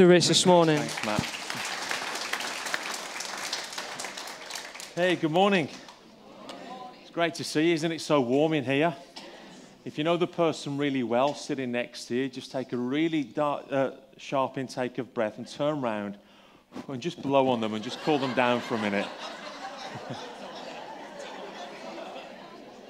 the rich this morning. Thanks, Matt. Hey, good morning. It's great to see you. Isn't it so warm in here? If you know the person really well sitting next to you, just take a really dark, uh, sharp intake of breath and turn around and just blow on them and just cool them down for a minute.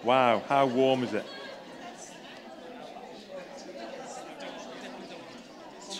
wow, how warm is it?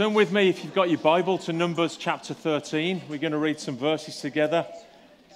Turn with me, if you've got your Bible, to Numbers chapter 13. We're going to read some verses together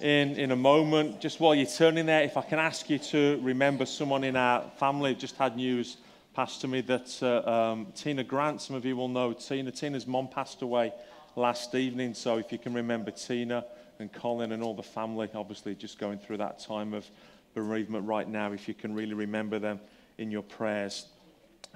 in, in a moment. Just while you're turning there, if I can ask you to remember someone in our family, just had news passed to me that uh, um, Tina Grant, some of you will know Tina. Tina's mom passed away last evening, so if you can remember Tina and Colin and all the family, obviously just going through that time of bereavement right now, if you can really remember them in your prayers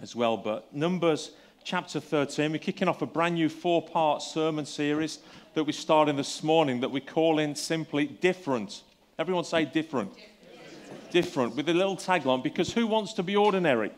as well. But Numbers chapter 13. We're kicking off a brand new four part sermon series that we're starting this morning that we're calling simply Different. Everyone say different. Different, different with a little tagline because who wants to be ordinary?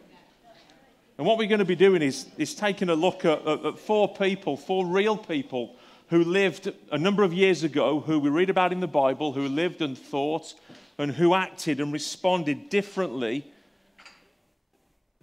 And what we're going to be doing is, is taking a look at, at, at four people, four real people who lived a number of years ago, who we read about in the Bible, who lived and thought and who acted and responded differently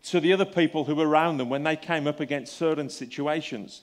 to the other people who were around them when they came up against certain situations.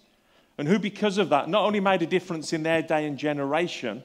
And who, because of that, not only made a difference in their day and generation,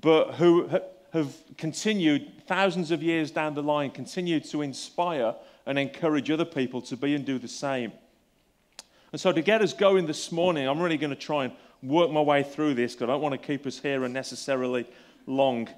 but who have continued thousands of years down the line, continued to inspire and encourage other people to be and do the same. And so, to get us going this morning, I'm really going to try and work my way through this because I don't want to keep us here unnecessarily long,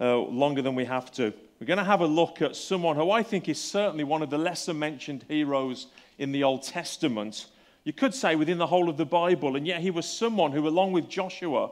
uh, longer than we have to. We're going to have a look at someone who I think is certainly one of the lesser mentioned heroes in the Old Testament. You could say within the whole of the Bible, and yet he was someone who, along with Joshua,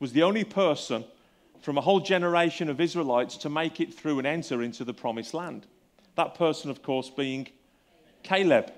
was the only person from a whole generation of Israelites to make it through and enter into the promised land. That person, of course, being Caleb.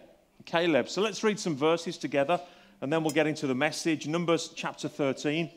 Caleb. So let's read some verses together and then we'll get into the message. Numbers chapter 13.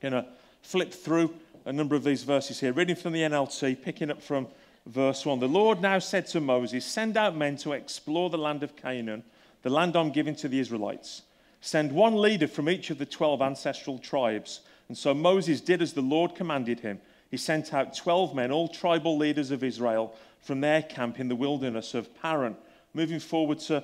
Going to flip through a number of these verses here. Reading from the NLT, picking up from verse 1. The Lord now said to Moses, Send out men to explore the land of Canaan, the land I'm giving to the Israelites. Send one leader from each of the 12 ancestral tribes. And so Moses did as the Lord commanded him. He sent out 12 men, all tribal leaders of Israel, from their camp in the wilderness of Paran. Moving forward to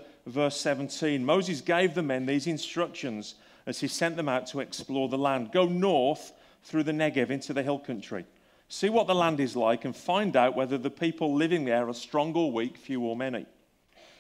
verse 17, Moses gave the men these instructions as he sent them out to explore the land. Go north through the Negev into the hill country. See what the land is like and find out whether the people living there are strong or weak, few or many.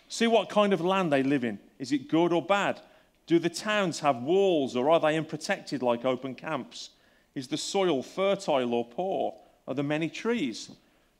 See what kind of land they live in. Is it good or bad? Do the towns have walls or are they unprotected like open camps? Is the soil fertile or poor? Are there many trees?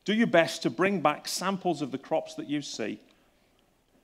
Do your best to bring back samples of the crops that you see.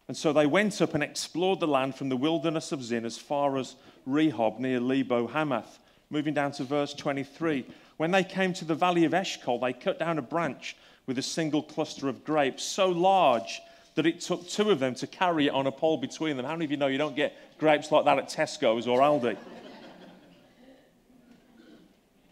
And so they went up and explored the land from the wilderness of Zin as far as Rehob near Lebo Hamath. Moving down to verse 23. When they came to the valley of Eshcol, they cut down a branch with a single cluster of grapes, so large that it took two of them to carry it on a pole between them. How many of you know you don't get grapes like that at Tesco's or Aldi?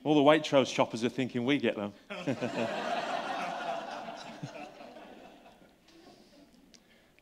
All the Waitrose shoppers are thinking we get them.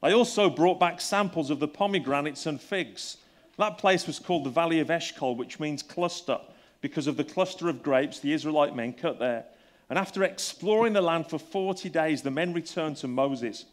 they also brought back samples of the pomegranates and figs that place was called the Valley of Eshcol, which means cluster, because of the cluster of grapes the Israelite men cut there. And after exploring the land for 40 days, the men returned to Moses,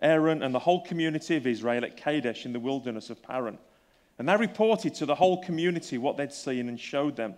Aaron, and the whole community of Israel at Kadesh in the wilderness of Paran. And they reported to the whole community what they'd seen and showed them,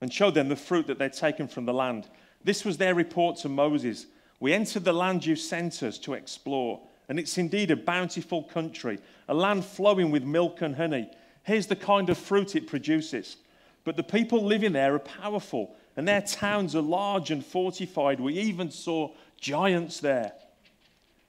and showed them the fruit that they'd taken from the land. This was their report to Moses. We entered the land you sent us to explore and it's indeed a bountiful country, a land flowing with milk and honey. Here's the kind of fruit it produces. But the people living there are powerful, and their towns are large and fortified. We even saw giants there,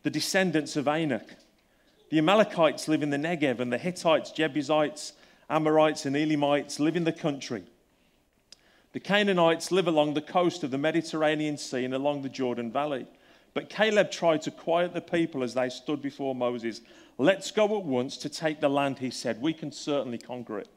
the descendants of Anak. The Amalekites live in the Negev, and the Hittites, Jebusites, Amorites, and Elamites live in the country. The Canaanites live along the coast of the Mediterranean Sea and along the Jordan Valley. But Caleb tried to quiet the people as they stood before Moses. Let's go at once to take the land, he said. We can certainly conquer it.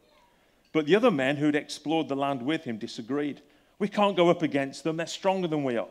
But the other men who'd explored the land with him disagreed. We can't go up against them, they're stronger than we are.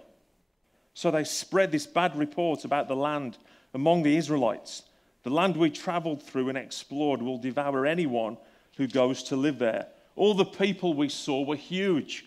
So they spread this bad report about the land among the Israelites. The land we traveled through and explored will devour anyone who goes to live there. All the people we saw were huge.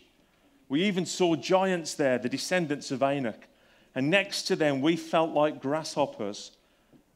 We even saw giants there, the descendants of Anak. And next to them, we felt like grasshoppers.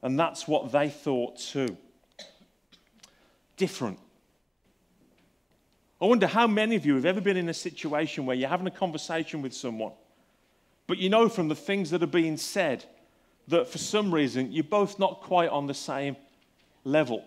And that's what they thought too. Different. I wonder how many of you have ever been in a situation where you're having a conversation with someone, but you know from the things that are being said that for some reason you're both not quite on the same level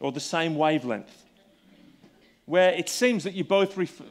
or the same wavelength, where it seems that you're both refer-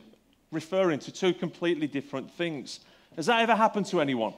referring to two completely different things. Has that ever happened to anyone?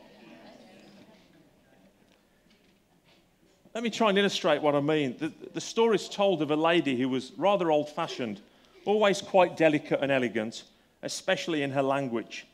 Let me try and illustrate what I mean. The, the story is told of a lady who was rather old fashioned, always quite delicate and elegant, especially in her language.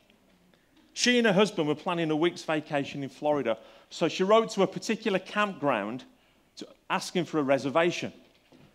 She and her husband were planning a week's vacation in Florida, so she wrote to a particular campground to asking for a reservation.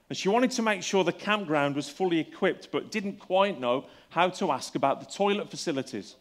And she wanted to make sure the campground was fully equipped, but didn't quite know how to ask about the toilet facilities.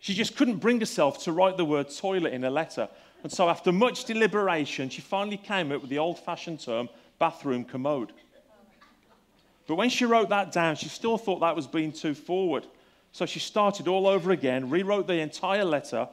She just couldn't bring herself to write the word toilet in a letter. And so, after much deliberation, she finally came up with the old fashioned term bathroom commode. But when she wrote that down, she still thought that was being too forward. So she started all over again, rewrote the entire letter,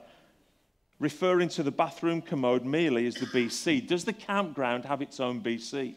referring to the bathroom commode merely as the BC. Does the campground have its own BC?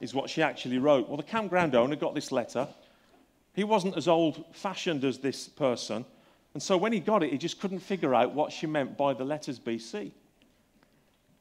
Is what she actually wrote. Well, the campground owner got this letter. He wasn't as old fashioned as this person. And so when he got it, he just couldn't figure out what she meant by the letters BC.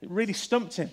It really stumped him.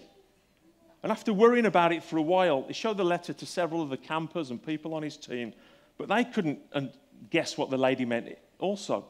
And after worrying about it for a while, he showed the letter to several of the campers and people on his team, but they couldn't um, guess what the lady meant also.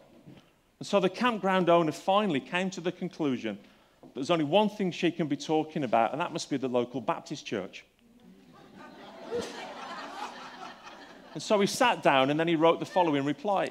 And so the campground owner finally came to the conclusion that there's only one thing she can be talking about, and that must be the local Baptist church. and so he sat down and then he wrote the following reply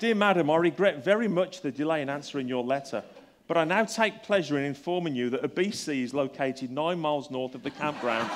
Dear madam, I regret very much the delay in answering your letter, but I now take pleasure in informing you that a BC is located nine miles north of the campground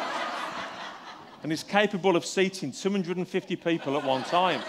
and is capable of seating 250 people at one time.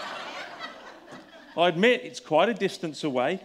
I admit it's quite a distance away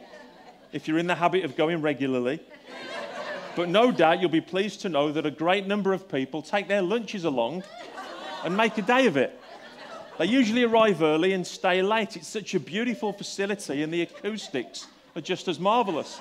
if you're in the habit of going regularly. But no doubt you'll be pleased to know that a great number of people take their lunches along and make a day of it. They usually arrive early and stay late. It's such a beautiful facility, and the acoustics are just as marvelous.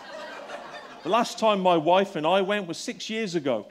The last time my wife and I went was six years ago.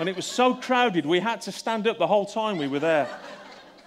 And it was so crowded, we had to stand up the whole time we were there.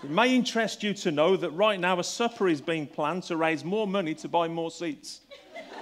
It may interest you to know that right now a supper is being planned to raise more money to buy more seats.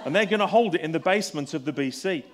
And they're going to hold it in the basement of the BC.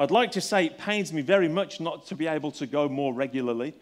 I'd like to say it pains me very much not to be able to go more regularly,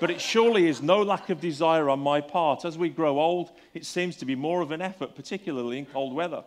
but it surely is no lack of desire on my part. As we grow old, it seems to be more of an effort, particularly in cold weather.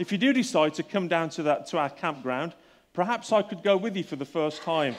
If you do decide to come down to, that, to our campground, perhaps I could go with you for the first time.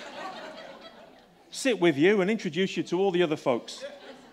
Sit with you and introduce you to all the other folks.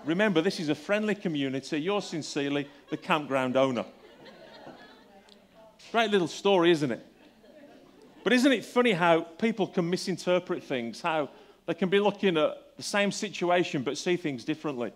Remember, this is a friendly community. Yours sincerely, the campground owner. Great little story, isn't it? But isn't it funny how people can misinterpret things, how they can be looking at the same situation but see things differently?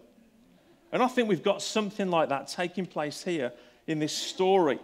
And I think we've got something like that taking place here in this story,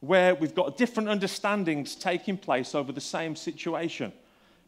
where we've got different understandings taking place over the same situation.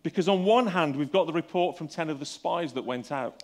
Because on one hand, we've got the report from 10 of the spies that went out.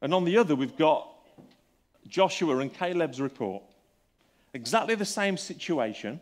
And on the other, we've got Joshua and Caleb's report. Exactly the same situation,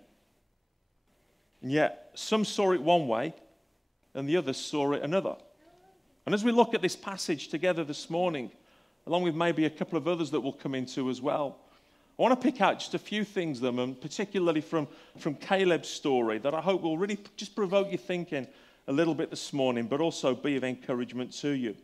and yet, some saw it one way and the others saw it another. And as we look at this passage together this morning, along with maybe a couple of others that we'll come into as well, I want to pick out just a few things, them, and particularly from, from Caleb's story, that I hope will really just provoke your thinking a little bit this morning, but also be of encouragement to you.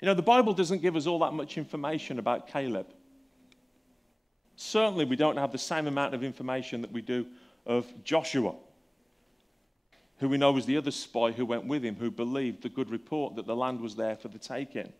You know, the Bible doesn't give us all that much information about Caleb. Certainly, we don't have the same amount of information that we do of Joshua, who we know was the other spy who went with him, who believed the good report that the land was there for the taking.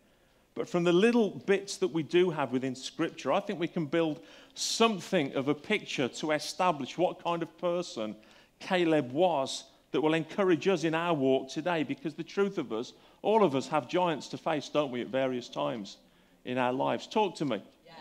But from the little bits that we do have within Scripture, I think we can build something of a picture to establish what kind of person Caleb was that will encourage us in our walk today. Because the truth of us, all of us have giants to face, don't we, at various times in our lives? Talk to me. Yes.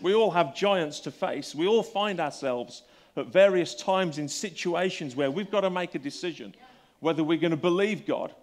We all have giants to face. We all find ourselves at various times in situations where we've got to make a decision whether we're going to believe God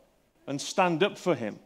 and stand up for him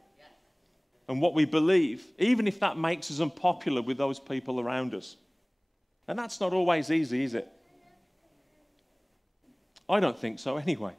and what we believe, even if that makes us unpopular with those people around us. And that's not always easy, is it? I don't think so, anyway.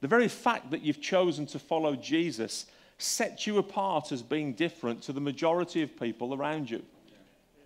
The very fact that you've chosen to follow Jesus sets you apart as being different to the majority of people around you.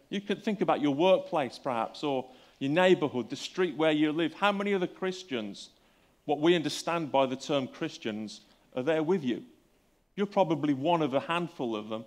You could think about your workplace, perhaps, or your neighborhood, the street where you live. How many other Christians, what we understand by the term Christians, are there with you? You're probably one of a handful of them,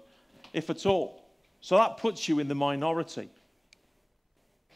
if at all. So that puts you in the minority.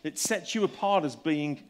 It sets you apart as being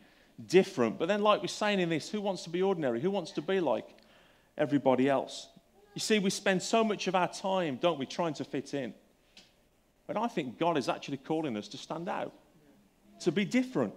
different. But then, like we're saying in this, who wants to be ordinary? Who wants to be like everybody else? You see, we spend so much of our time, don't we, trying to fit in. But I think God is actually calling us to stand out, to be different.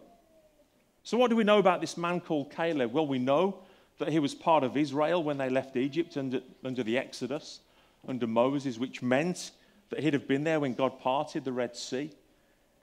So, what do we know about this man called Caleb? Well, we know that he was part of Israel when they left Egypt under, under the Exodus, under Moses, which meant that he'd have been there when God parted the Red Sea.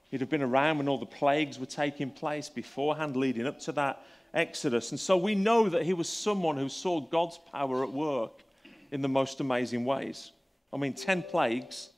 He'd have been around when all the plagues were taking place beforehand, leading up to that Exodus. And so we know that he was someone who saw God's power at work in the most amazing ways. I mean, 10 plagues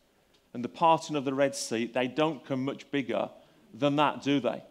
and the parting of the Red Sea, they don't come much bigger than that, do they?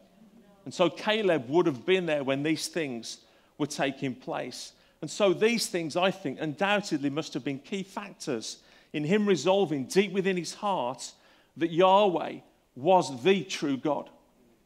And so Caleb would have been there when these things were taking place. And so these things, I think, undoubtedly must have been key factors in him resolving deep within his heart that Yahweh was the true God,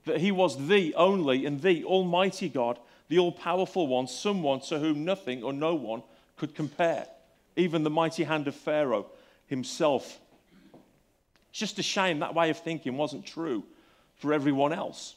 that he was the only and the almighty God, the all powerful one, someone to whom nothing or no one could compare, even the mighty hand of Pharaoh himself. It's just a shame that way of thinking wasn't true for everyone else.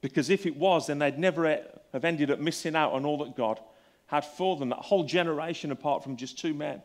Because if it was, then they'd never have ended up missing out on all that God had for them. That whole generation, apart from just two men,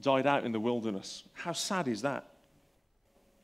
died out in the wilderness. How sad is that?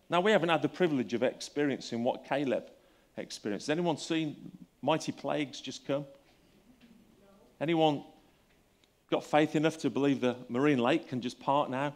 Now, we haven't had the privilege of experiencing what Caleb experienced. Has anyone seen mighty plagues just come? Anyone got faith enough to believe the marine lake can just part now?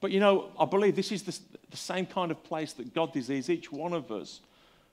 But you know, I believe this is the, the, same kind of place that God desires each one of us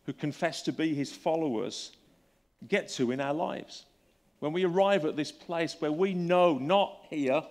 who confess to be his followers get to in our lives. When we arrive at this place where we know, not here,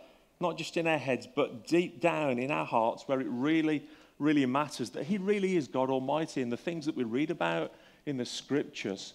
not just in our heads, but deep down in our hearts where it really, really matters that He really is God Almighty and the things that we read about in the scriptures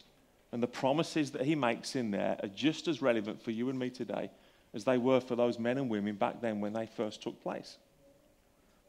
and the promises that He makes in there are just as relevant for you and me today as they were for those men and women back then when they first took place.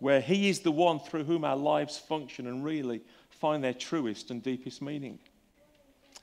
Where He is the one through whom our lives function and really find their truest and deepest meaning.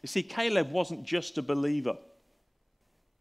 You see, Caleb wasn't just a believer.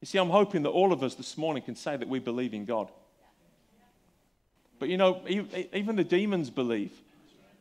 You see, I'm hoping that all of us this morning can say that we believe in God. But you know, even the demons believe,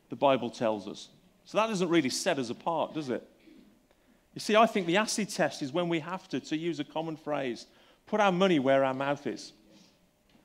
the Bible tells us. So that doesn't really set us apart, does it? You see, I think the acid test is when we have to, to use a common phrase, put our money where our mouth is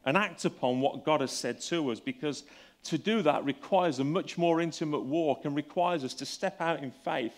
and act upon what God has said to us because to do that requires a much more intimate walk and requires us to step out in faith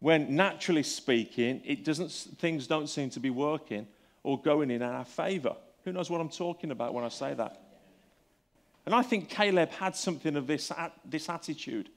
when naturally speaking, it doesn't, things don't seem to be working or going in our favor. Who knows what I'm talking about when I say that? And I think Caleb had something of this, this attitude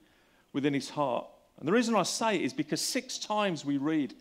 within his heart. And the reason I say it is because six times we read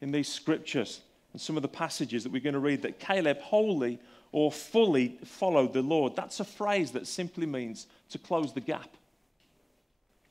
in these scriptures and some of the passages that we're going to read that Caleb wholly or fully followed the Lord. That's a phrase that simply means to close the gap.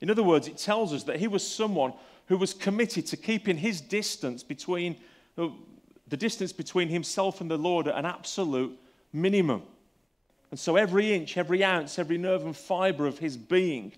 In other words, it tells us that he was someone who was committed to keeping his distance between uh, the distance between himself and the Lord at an absolute minimum. And so every inch, every ounce, every nerve and fiber of his being,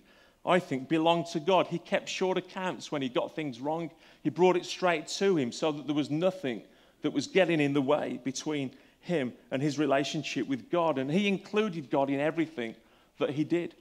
I think, belonged to God. He kept short accounts when he got things wrong. He brought it straight to him so that there was nothing that was getting in the way between him and his relationship with God. And he included God in everything that he did.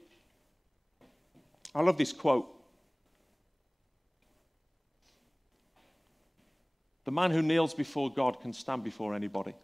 I love this quote. The man who kneels before God can stand before anybody.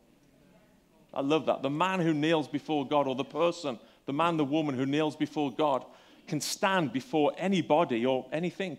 I love that. The man who kneels before God, or the person, the man, the woman who kneels before God, can stand before anybody or anything.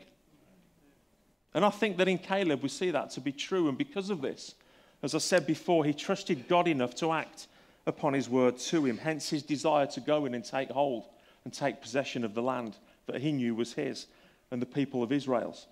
And I think that in Caleb we see that to be true. And because of this, as I said before, he trusted God enough to act upon his word to him, hence his desire to go in and take hold and take possession of the land that he knew was his and the people of Israel's.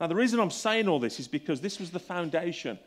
Now, the reason I'm saying all this is because this was the foundation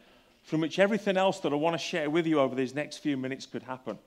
from which everything else that I want to share with you over these next few minutes could happen.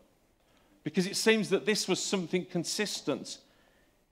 Because it seems that this was something consistent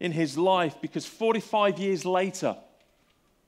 in his life, because 45 years later,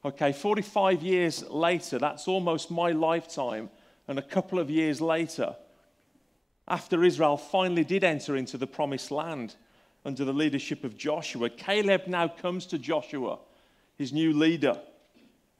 okay, 45 years later, that's almost my lifetime, and a couple of years later, after Israel finally did enter into the promised land under the leadership of Joshua, Caleb now comes to Joshua, his new leader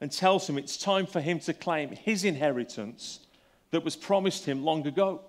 and tells him it's time for him to claim his inheritance that was promised him long ago.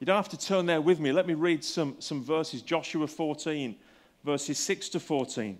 You don't have to turn there with me. Let me read some, some verses. Joshua 14, verses 6 to 14.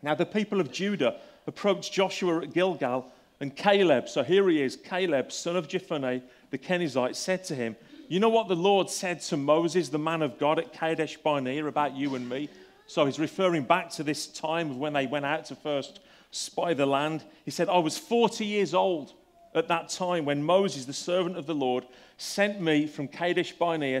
Now, the people of Judah approached Joshua at Gilgal, and Caleb, so here he is, Caleb, son of Jephunneh, the Kenizzite, said to him, You know what the Lord said to Moses, the man of God, at Kadesh Barnea about you and me? So he's referring back to this time of when they went out to first spy the land. He said, I was 40 years old at that time when Moses, the servant of the Lord, sent me from Kadesh Barnea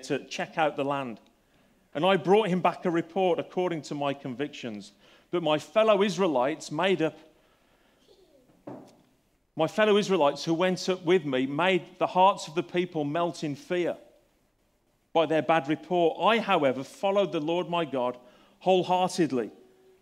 to check out the land. And I brought him back a report according to my convictions. But my fellow Israelites made up, my fellow Israelites who went up with me made the hearts of the people melt in fear by their bad report. I, however, followed the Lord my God wholeheartedly.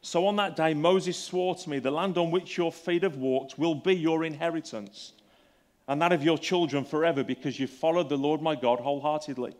So on that day, Moses swore to me, The land on which your feet have walked will be your inheritance, and that of your children forever, because you've followed the Lord my God wholeheartedly.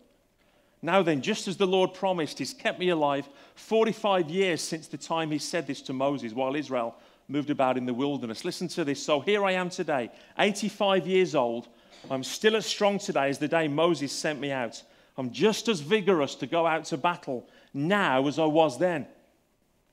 Now then, just as the Lord promised, He's kept me alive 45 years since the time He said this to Moses while Israel moved about in the wilderness. Listen to this. So here I am today, 85 years old. I'm still as strong today as the day Moses sent me out. I'm just as vigorous to go out to battle now as I was then.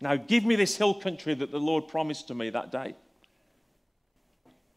Now give me this hill country that the Lord promised to me that day.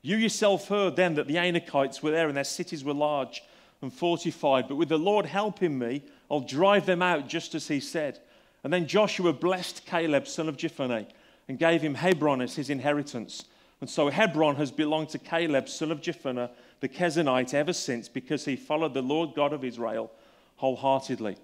You yourself heard then that the Anakites were there and their cities were large and fortified, but with the Lord helping me, I'll drive them out just as he said. And then Joshua blessed Caleb, son of Jephunneh, and gave him Hebron as his inheritance. And so Hebron has belonged to Caleb, son of Jephunneh, the Kenizzite, ever since, because he followed the Lord God of Israel wholeheartedly.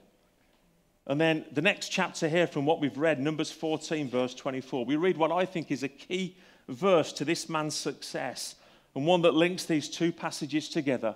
And then the next chapter here from what we've read, Numbers 14, verse 24, we read what I think is a key verse to this man's success and one that links these two passages together.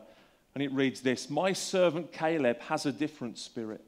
And it reads this My servant Caleb has a different spirit.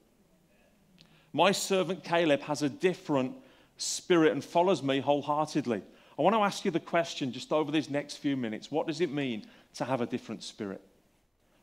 My servant Caleb has a different spirit and follows me wholeheartedly. I want to ask you the question just over these next few minutes what does it mean to have a different spirit?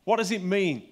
What does it mean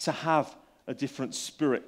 to have a different spirit?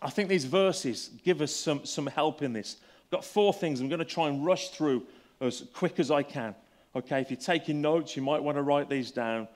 I think these verses give us some, some help in this. I've got four things I'm going to try and rush through as quick as I can. Okay, if you're taking notes, you might want to write these down.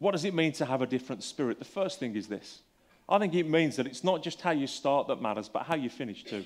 What does it mean to have a different spirit? The first thing is this I think it means that it's not just how you start that matters, but how you finish too.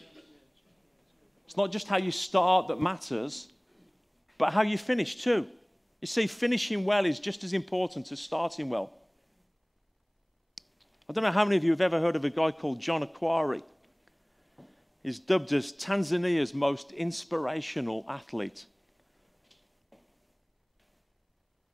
It's not just how you start that matters, but how you finish too. You see, finishing well is just as important as starting well. I don't know how many of you have ever heard of a guy called John Akhwari. He's dubbed as Tanzania's most inspirational athlete.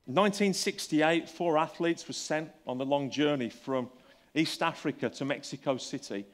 In 1968, four athletes were sent on the long journey from East Africa to Mexico City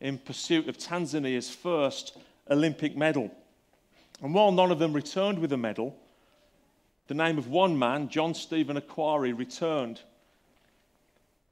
in pursuit of Tanzania's first Olympic medal. And while none of them returned with a medal, the name of one man, John Stephen Akhwari, returned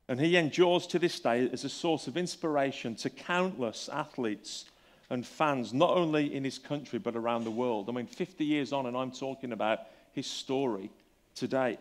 and he endures to this day as a source of inspiration to countless athletes and fans, not only in his country, but around the world. I mean, 50 years on, and I'm talking about his story today.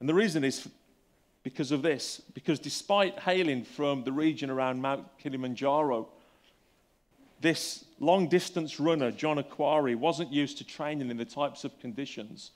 And the reason is because of this. Because despite hailing from the region around Mount Kilimanjaro, this long distance runner, John Akhwari, wasn't used to training in the types of conditions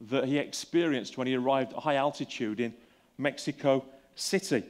that he experienced when he arrived at high altitude in Mexico City.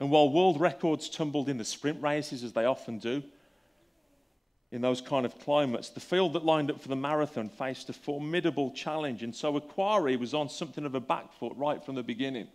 And while world records tumbled in the sprint races, as they often do, in those kind of climates, the field that lined up for the marathon faced a formidable challenge. And so Akhwari was on something of a back foot right from the beginning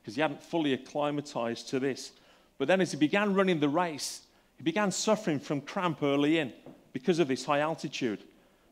because he hadn't fully acclimatized to this. But then as he began running the race, he began suffering from cramp early in because of this high altitude.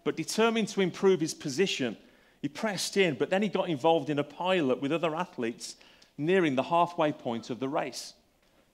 But determined to improve his position, he pressed in, but then he got involved in a pilot with other athletes nearing the halfway point of the race,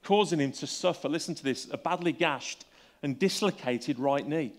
causing him to suffer, listen to this, a badly gashed and dislocated right knee.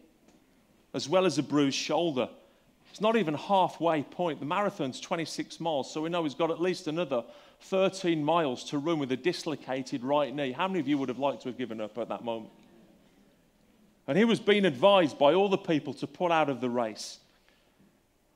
as well as a bruised shoulder. It's not even halfway point. The marathon's 26 miles, so we know he's got at least another 13 miles to run with a dislocated right knee. How many of you would have liked to have given up at that moment? And he was being advised by all the people to pull out of the race.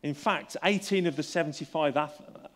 In fact, 18 of the 75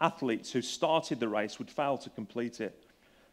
athletes who started the race would fail to complete it.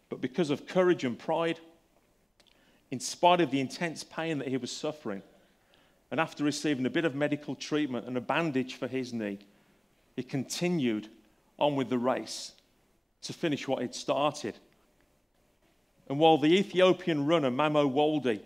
But because of courage and pride, in spite of the intense pain that he was suffering, and after receiving a bit of medical treatment and a bandage for his knee, he continued on with the race to finish what he'd started. And while the Ethiopian runner, Mamo Wolde,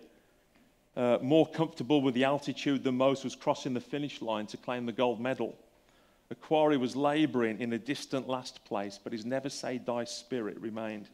uh, more comfortable with the altitude than most, was crossing the finish line to claim the gold medal, Akhwari was labouring in a distant last place, but his never say die spirit remained.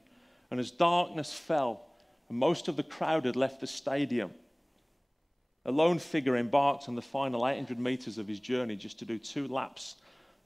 And as darkness fell, and most of the crowd had left the stadium, a lone figure embarked on the final 800 metres of his journey just to do two laps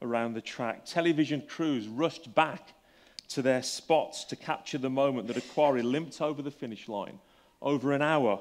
around the track. Television crews rushed back to their spots to capture the moment that Akhwari limped over the finish line over an hour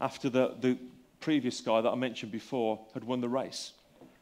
after the, the previous guy that I mentioned before had won the race.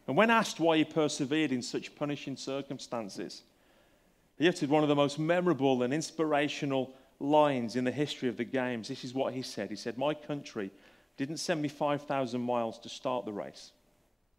And when asked why he persevered in such punishing circumstances, he uttered one of the most memorable and inspirational lines in the history of the Games. This is what he said He said, My country didn't send me 5,000 miles to start the race,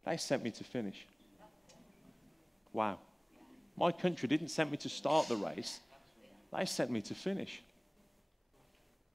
they sent me to finish. Wow. My country didn't send me to start the race, they sent me to finish.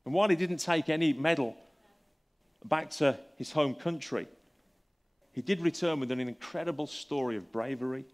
And while he didn't take any medal back to his home country, he did return with an incredible story of bravery.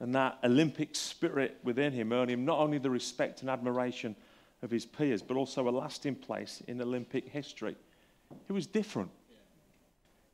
And that Olympic spirit within him earned him not only the respect and admiration of his peers, but also a lasting place in Olympic history. He was different.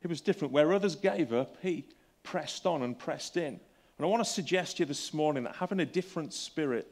He was different. Where others gave up, he pressed on and pressed in. And I want to suggest to you this morning that having a different spirit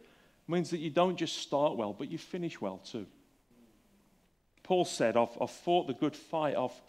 means that you don't just start well, but you finish well too. Paul said, I've, I've fought the good fight, I've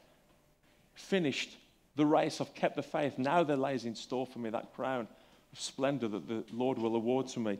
finished the race, I've kept the faith. Now there lays in store for me that crown splendor that the Lord will award to me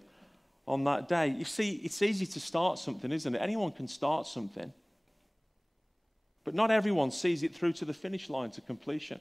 on that day. You see, it's easy to start something, isn't it? Anyone can start something. But not everyone sees it through to the finish line to completion.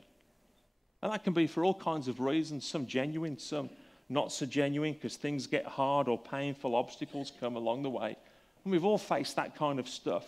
And that can be for all kinds of reasons, some genuine, some not so genuine, because things get hard or painful, obstacles come along the way. And we've all faced that kind of stuff.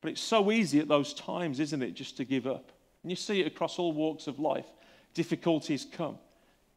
But it's so easy at those times, isn't it, just to give up? And you see it across all walks of life. Difficulties come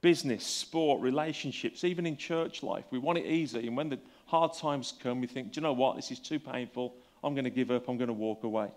business, sport, relationships, even in church life. We want it easy. And when the hard times come, we think, do you know what? This is too painful. I'm going to give up. I'm going to walk away.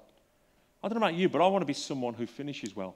I don't know about you, but I want to be someone who finishes well.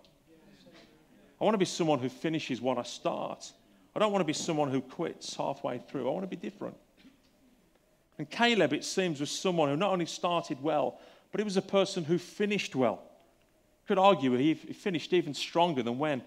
I want to be someone who finishes what I start. I don't want to be someone who quits halfway through. I want to be different. And Caleb, it seems, was someone who not only started well, but he was a person who finished well. Could argue he finished even stronger than when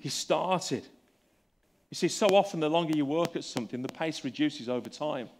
he started. You see, so often the longer you work at something, the pace reduces over time.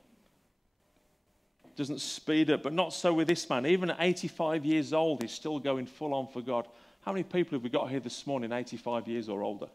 It doesn't speed up, but not so with this man. Even at 85 years old, he's still going full on for God. How many people have we got here this morning, 85 years or older?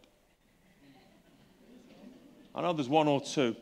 I know there's one or two.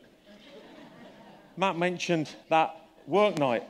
Matt mentioned that work night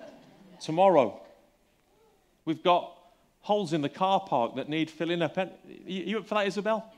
tomorrow. We've got holes in the car park that need filling up. You up for that, Isabel?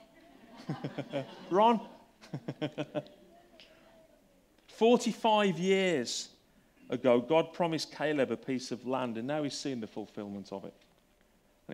Ron? 45 years ago, God promised Caleb a piece of land, and now he's seen the fulfillment of it.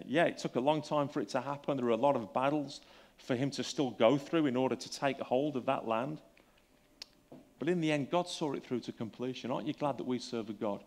Yeah, it took a long time for it to happen. There were a lot of battles for him to still go through in order to take hold of that land. But in the end, God saw it through to completion. Aren't you glad that we serve a God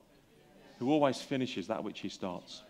who always finishes that which he starts?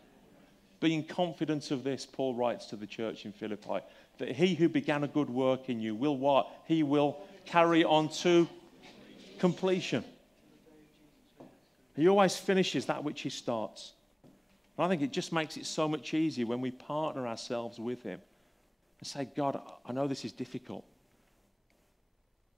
Being confident of this, Paul writes to the church in Philippi that he who began a good work in you will what? He will carry on to completion. He always finishes that which he starts. And I think it just makes it so much easier when we partner ourselves with him and say, God, I know this is difficult,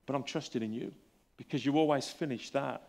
but I'm trusting in you because you always finish that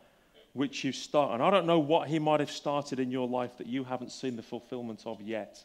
which you start. And I don't know what He might have started in your life that you haven't seen the fulfillment of yet.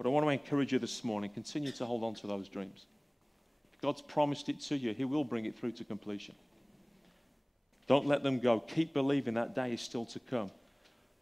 But I want to encourage you this morning continue to hold on to those dreams. If God's promised it to you, He will bring it through to completion. Don't let them go. Keep believing that day is still to come.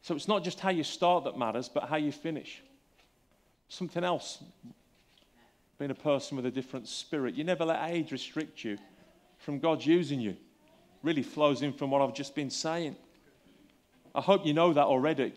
So it's not just how you start that matters, but how you finish. something else, being a person with a different spirit. You never let age restrict you from God using you. Really flows in from what I've just been saying. I hope you know that already.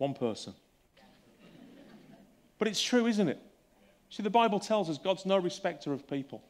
One person. But it's true, isn't it? See, the Bible tells us God's no respecter of people.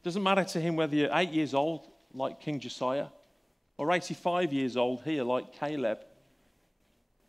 It doesn't matter to him whether you're eight years old, like King Josiah, or 85 years old here, like Caleb.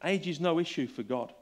Age is no issue for God.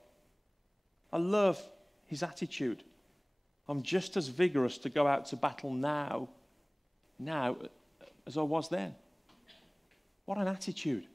I love his attitude. I'm just as vigorous to go out to battle now, now, as I was then. What an attitude.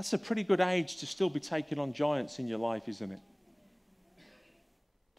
That's a pretty good age to still be taking on giants in your life, isn't it?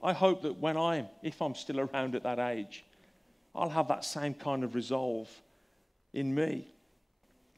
I hope that when I'm, if I'm still around at that age, I'll have that same kind of resolve in me.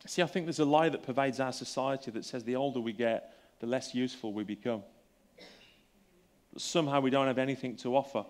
See, I think there's a lie that pervades our society that says the older we get, the less useful we become. That somehow we don't have anything to offer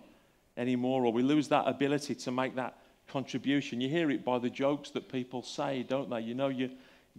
anymore, or we lose that ability to make that contribution. You hear it by the jokes that people say, don't they? You know, you're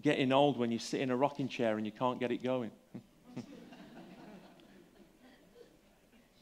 getting old when you sit in a rocking chair and you can't get it going.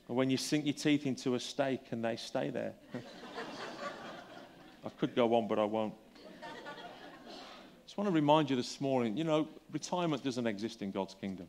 or when you sink your teeth into a steak and they stay there. I could go on, but I won't I just want to remind you this morning you know, retirement doesn't exist in God's kingdom.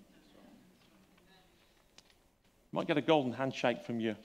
You might get a golden handshake from your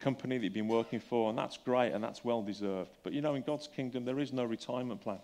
company that you've been working for, and that's great and that's well deserved. But you know, in God's kingdom, there is no retirement plan.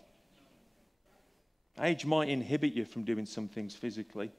Age might inhibit you from doing some things physically,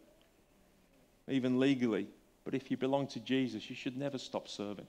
even legally, but if you belong to Jesus, you should never stop serving.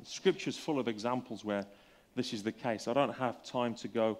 The scripture's full of examples where this is the case. I don't have time to go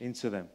into them.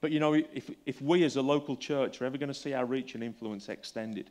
But you know, if, if we as a local church are ever going to see our reach and influence extended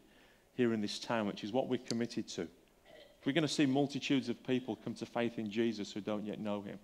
here in this town, which is what we're committed to, if we're going to see multitudes of people come to faith in Jesus who don't yet know him,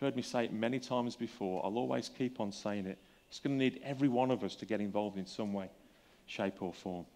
heard me say it many times before, I'll always keep on saying it. It's going to need every one of us to get involved in some way, shape, or form.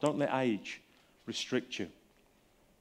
Don't let age restrict you.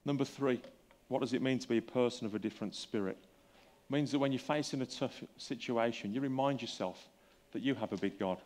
Number three, what does it mean to be a person of a different spirit? It means that when you're facing a tough situation, you remind yourself that you have a big God.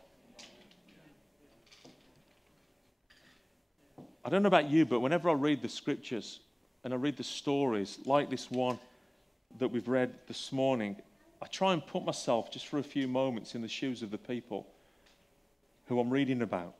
I don't know about you, but whenever I read the scriptures and I read the stories like this one that we've read this morning, I try and put myself just for a few moments in the shoes of the people who I'm reading about.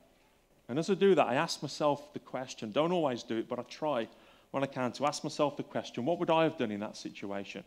And as I do that, I ask myself the question don't always do it, but I try when I can to ask myself the question what would I have done in that situation?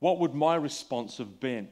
What would my response have been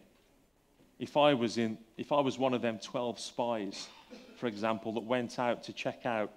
if I was, in, if I was one of them 12 spies, for example, that went out to check out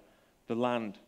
the land?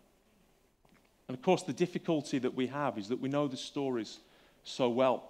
And of course, the difficulty that we have is that we know the stories so well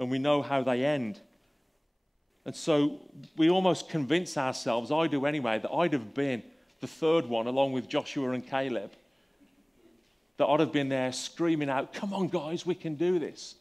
and we know how they end. And so we almost convince ourselves, I do anyway, that I'd have been the third one along with Joshua and Caleb. That I'd have been there screaming out, Come on, guys, we can do this.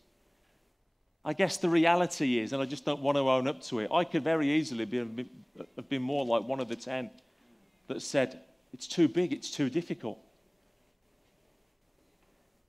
I guess the reality is, and I just don't want to own up to it, I could very easily be, have been more like one of the ten that said, it's too big, it's too difficult.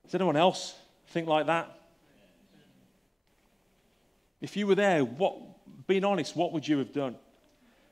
Does anyone else think like that? If you were there, what, being honest, what would you have done?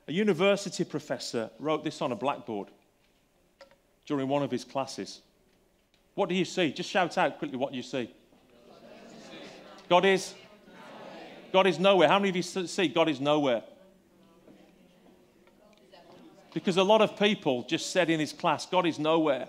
A university professor wrote this on a blackboard during one of his classes. What do you see? Just shout out quickly what you see. God is God is nowhere. How many of you see God is nowhere? Because a lot of people just said in his class, God is nowhere.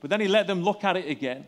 But then he let them look at it again.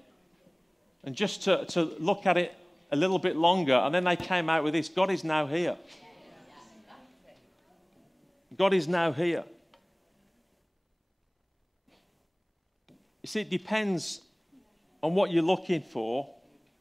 And just to, to look at it a little bit longer. And then they came out with this God is now here. God is now here. You see, it depends on what you're looking for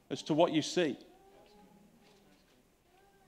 as to what you see.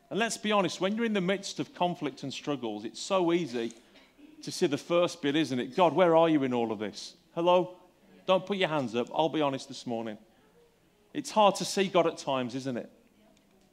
And let's be honest, when you're in the midst of conflict and struggles, it's so easy to see the first bit, isn't it? God, where are you in all of this? Hello? Don't put your hands up. I'll be honest this morning. It's hard to see God at times, isn't it?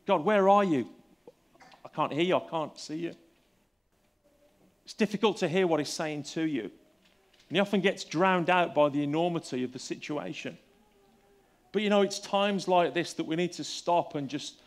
God, where are you? I can't hear you. I can't see you. It's difficult to hear what He's saying to you. And He often gets drowned out by the enormity of the situation. But you know, it's times like this that we need to stop and just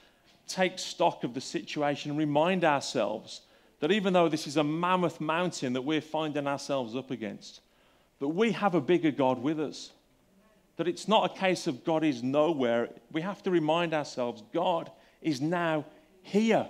take stock of the situation and remind ourselves That even though this is a mammoth mountain that we're finding ourselves up against, that we have a bigger God with us. That it's not a case of God is nowhere. We have to remind ourselves God is now here.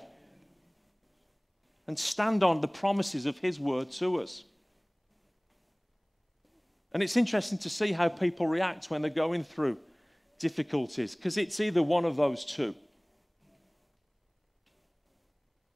And stand on the promises of His word to us. And it's interesting to see how people react when they're going through difficulties, because it's either one of those two.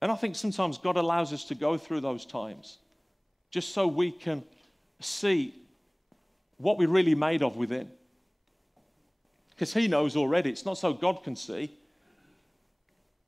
And I think sometimes God allows us to go through those times just so we can see what we're really made of within. Because He knows already. It's not so God can see,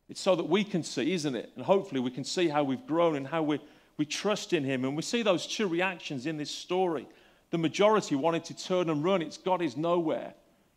it's so that we can see, isn't it? And hopefully we can see how we've grown and how we, we trust in Him. And we see those two reactions in this story. The majority wanted to turn and run. It's God is nowhere.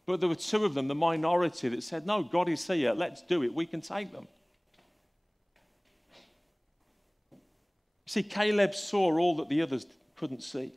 But there were two of them, the minority, that said, No, God is here. Let's do it. We can take them. See, Caleb saw all that the others couldn't see.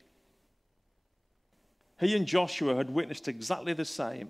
He and Joshua had witnessed exactly the same.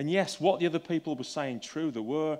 And yes, what the other people were saying true. There were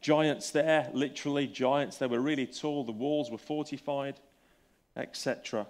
giants there, literally giants. They were really tall. The walls were fortified, etc.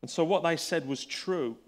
And so what they said was true,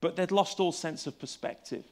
but they'd lost all sense of perspective.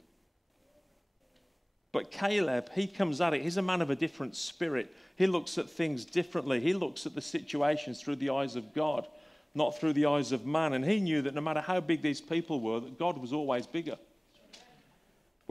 But Caleb, he comes at it. He's a man of a different spirit. He looks at things differently. He looks at the situations through the eyes of God, not through the eyes of man. And he knew that no matter how big these people were, that God was always bigger.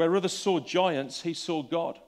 Where others saw giants, he saw God.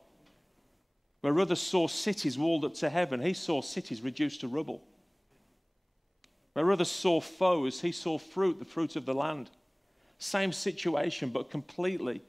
Where others saw cities walled up to heaven, he saw cities reduced to rubble. Where others saw foes, he saw fruit, the fruit of the land. Same situation, but completely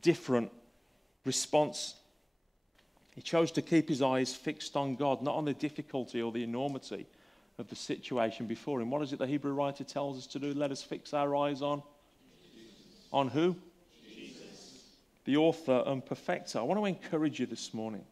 different response. He chose to keep his eyes fixed on God, not on the difficulty or the enormity of the situation before him. What is it the Hebrew writer tells us to do? Let us fix our eyes on? On who? The author and perfecter. I want to encourage you this morning.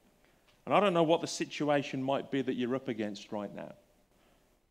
And I don't know what the situation might be that you're up against right now.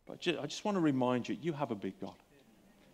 But I just want to remind you you have a big God.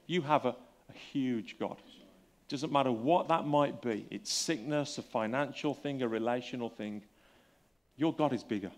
You have a, a huge God. It doesn't matter what that might be it's sickness, a financial thing, a relational thing. Your God is bigger.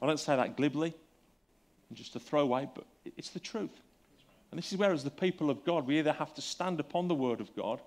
I don't say that glibly, just to throw away, but it's the truth. And this is where, as the people of God, we either have to stand upon the word of God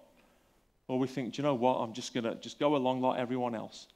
or we think, do you know what? I'm just going to just go along like everyone else.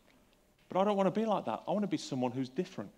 But I don't want to be like that. I want to be someone who's different.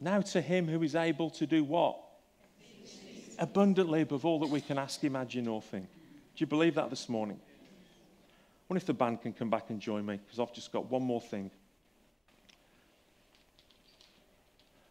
Now to him who is able to do what? Abundantly above all that we can ask, imagine, or think. Do you believe that this morning? I wonder if the band can come back and join me, because I've just got one more thing.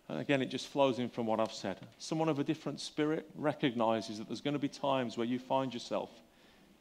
And again, it just flows in from what I've said. Someone of a different spirit recognizes that there's going to be times where you find yourself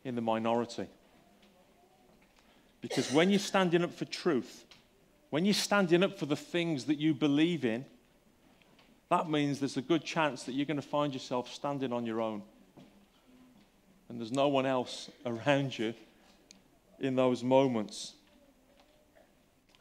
in the minority. Because when you're standing up for truth, when you're standing up for the things that you believe in, that means there's a good chance that you're going to find yourself standing on your own. And there's no one else around you in those moments.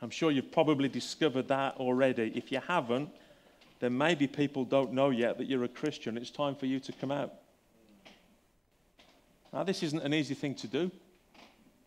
I'm sure you've probably discovered that already. If you haven't, then maybe people don't know yet that you're a Christian. It's time for you to come out. Now, this isn't an easy thing to do.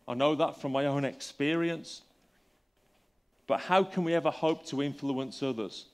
I know that from my own experience. But how can we ever hope to influence others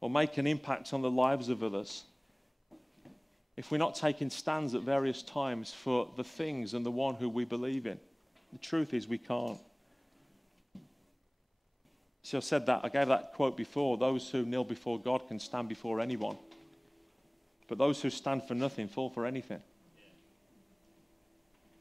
or make an impact on the lives of others if we're not taking stands at various times for the things and the one who we believe in? The truth is, we can't. So I said that, I gave that quote before those who kneel before God can stand before anyone, but those who stand for nothing fall for anything.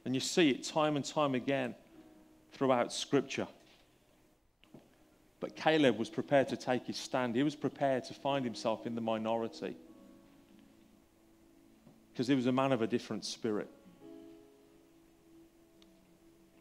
And you see it time and time again throughout Scripture. But Caleb was prepared to take his stand. He was prepared to find himself in the minority because he was a man of a different spirit.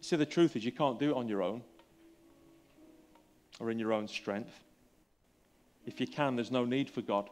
See, the truth is, you can't do it on your own or in your own strength. If you can, there's no need for God.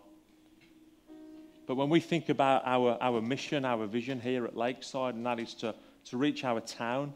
But when we think about our, our mission, our vision here at Lakeside, and that is to, to reach our town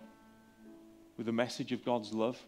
with the message of God's love,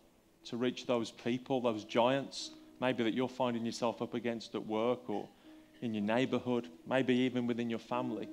to reach those people, those giants, maybe that you're finding yourself up against at work or in your neighborhood, maybe even within your family.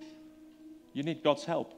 You need God's help.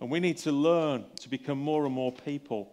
And we need to learn to become more and more people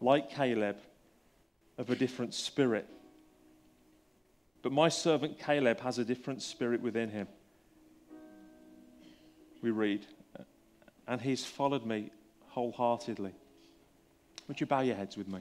like Caleb of a different spirit. But my servant Caleb has a different spirit within him. We read, and he's followed me wholeheartedly. Would you bow your heads with me?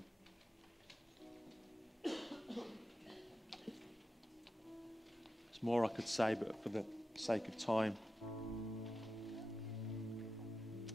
There's more I could say, but for the sake of time,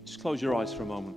just close your eyes for a moment.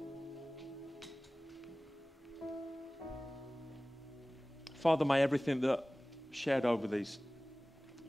Father, may everything that shared over these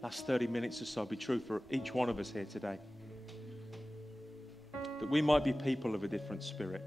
last 30 minutes or so be true for each one of us here today. That we might be people of a different spirit.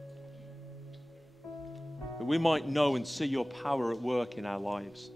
That we might know and see your power at work in our lives.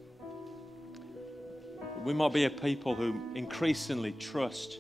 That we might be a people who increasingly trust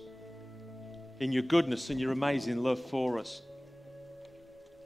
in your goodness and your amazing love for us.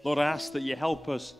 Lord, I ask that you help us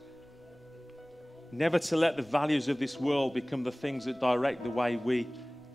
never to let the values of this world become the things that direct the way we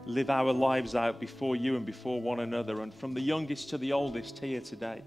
live our lives out before you and before one another, and from the youngest to the oldest here today.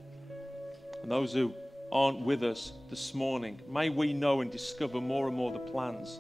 And those who aren't with us this morning, may we know and discover more and more the plans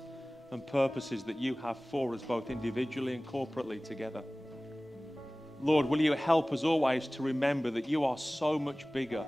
and purposes that you have for us, both individually and corporately together. Lord, will you help us always to remember that you are so much bigger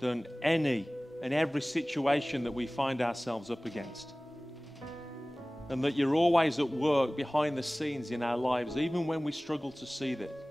than any and every situation that we find ourselves up against and that you're always at work behind the scenes in our lives, even when we struggle to see that.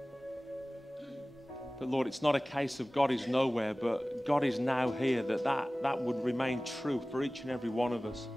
But Lord, it's not a case of God is nowhere, but God is now here, that, that that would remain true for each and every one of us.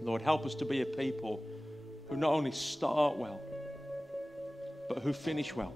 Lord, help us to be a people who not only start well, but who finish well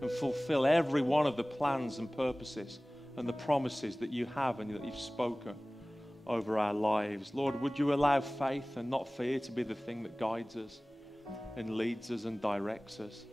and fulfill every one of the plans and purposes and the promises that you have and that you've spoken over our lives. Lord, would you allow faith and not fear to be the thing that guides us and leads us and directs us?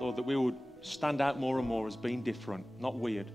Lord, that we would stand out more and more as being different, not weird,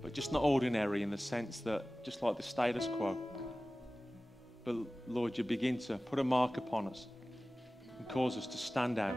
but just not ordinary in the sense that just like the status quo. But Lord, you begin to put a mark upon us and cause us to stand out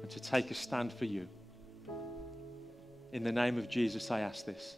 and to take a stand for you. In the name of Jesus, I ask this.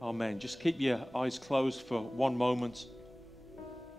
Amen. Just keep your eyes closed for one moment.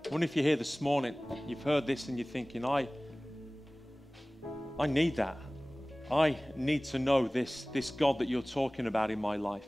I wonder if you're here this morning, you've heard this and you're thinking, I, I need that. I need to know this, this God that you're talking about in my life.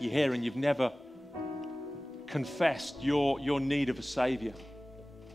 You're here and you've never confessed your, your need of a Savior.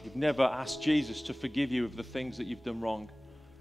You've never asked Jesus to forgive you of the things that you've done wrong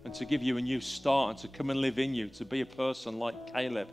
and to give you a new start and to come and live in you, to be a person like Caleb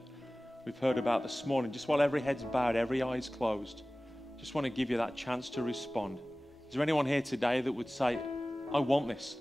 we've heard about this morning. Just while every head's bowed, every eye's closed, just want to give you that chance to respond. Is there anyone here today that would say, I want this?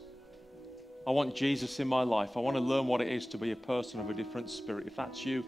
I want Jesus in my life. I want to learn what it is to be a person of a different spirit. If that's you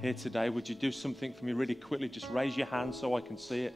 here today, would you do something for me really quickly? Just raise your hand so I can see it.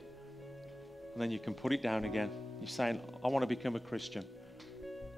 And then you can put it down again. You're saying, I want to become a Christian.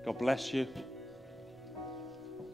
God bless you.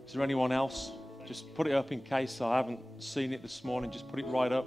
Is there anyone else? Just put it up in case I haven't seen it this morning. Just put it right up.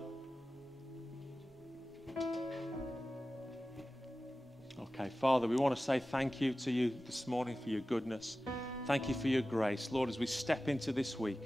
Okay, Father, we want to say thank you to you this morning for your goodness. Thank you for your grace. Lord, as we step into this week,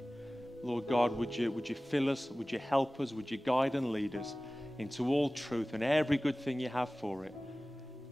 Lord God, would you, would you fill us? Would you help us? Would you guide and lead us into all truth and every good thing you have for it?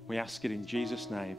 We ask it in Jesus' name.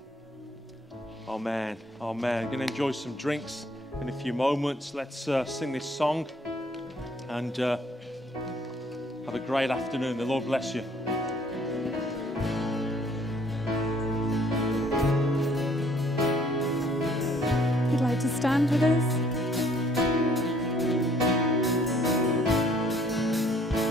Amen. Amen. Going to enjoy some drinks in a few moments. Let's uh, sing this song and uh, have a great afternoon. The Lord bless you. You'd to us.